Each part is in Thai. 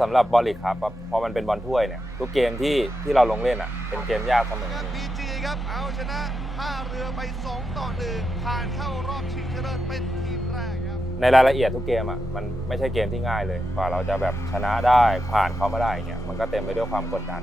สำหรับบอลลีกครับพอมันเป็นบอลถ้วยเนี่ยทุกเกมที่ที่เราลงเล่นอะเป็นเกมยากเสมอพีจีครับเอาชนะท่าเรือไป 2 ต่อ1ผ่านเข้ารอบชิงชนะเลิศเป็นทีมแรกครับในรายละเอียดทุกเกมอะมันไม่ใช่เกมที่ง่ายเลยกว่าเราจะแบบชนะได้ผ่านเขามาได้อย่างเงี้ยมันก็เต็มไปด้วยความกดดัน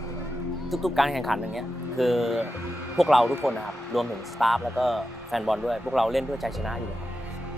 ทุกๆ การแข่งขันอย่างเงี้ยคือพวกเราทุกคนนะครับรวมถึงสตาฟแล้วก็แฟนบอลด้วย พวกเราเล่นด้วยใจชนะอยู่แล้วครับ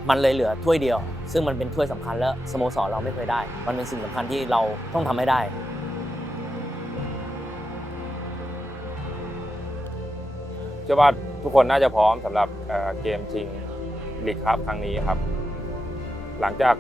มันเลยเหลือถ้วยเดียว ซึ่งมันเป็นถ้วยสำคัญแล้วสโมสรเราไม่เคยได้ มันเป็นสิ่งสำคัญที่เราต้องทำให้ได้เชื่อว่าทุกคนน่าจะพร้อมสำหรับเกมชิงลีกครับครั้งนี้ครับ หลังจาก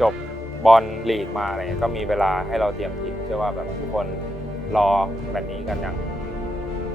จบบอลลีกมาอะไรเงี้ยก็มีเวลาให้เราเตรียมทีมเชื่อว่าแบบทุกคนรอแบบนี้กันอย่าง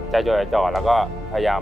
ใจจดใจจ่อแล้วก็พยายาม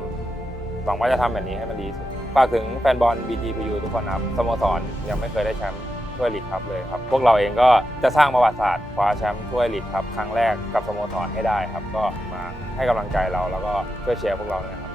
หวังว่าจะทำแบบนี้ให้มันดีที่สุดฝากถึงแฟนบอล BTPU ทุกคนครับสโมสรยังไม่เคยได้แชมป์ถ้วยลีกครับเลยครับ พวกเราเองก็จะสร้างประวัติศาสตร์คว้าแชมป์ถ้วยลีกครับครั้งแรกกับสโมสรให้ได้ครับ ก็มาให้กำลังใจเราแล้วก็ช่วยเชียร์พวกเราเนี่ยครับ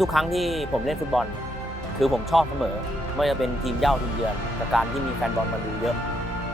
ทุกๆ ครั้งที่ผมเล่นฟุตบอล คือผมชอบเสมอไม่ว่าจะเป็นทีมเย่าทีมเยือนแต่การที่มีแฟนบอลมาดูเยอะ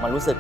มันรู้สึก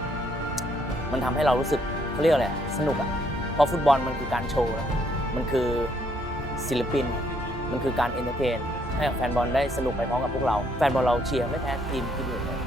มันทำให้เรารู้สึกเขาเรียกอะไรสนุกอะเพราะฟุตบอลมันคือการโชว์นะมันคือ ศิลปิน มันคือการเอนเตอร์เทนให้กับแฟนบอลได้สนุกไปพร้อมกับพวกเรา แฟนบอลเราเชียร์ไม่แพ้ทีมที่อื่นเลย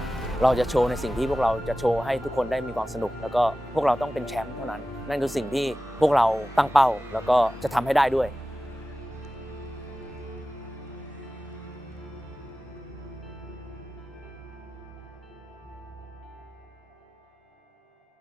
เราจะโชว์ในสิ่งที่พวกเราจะโชว์ให้ทุกคนได้มีความสนุก แล้วก็พวกเราต้องเป็นแชมป์เท่านั้น นั่นคือสิ่งที่พวกเราตั้งเป้า แล้วก็จะทำให้ได้ด้วย